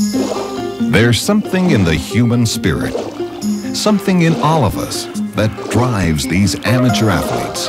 There's something in the human spirit, something in all of us that drives these amateur athletes.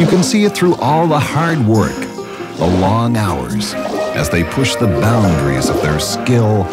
You can see it through all the hard work, the long hours, as they push the boundaries of their skill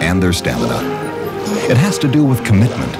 and their stamina. It has to do with commitment,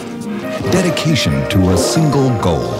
dedication to a single goal.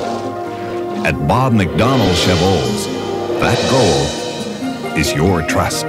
At Bob McDonald's Chevrolet, that goal is your trust.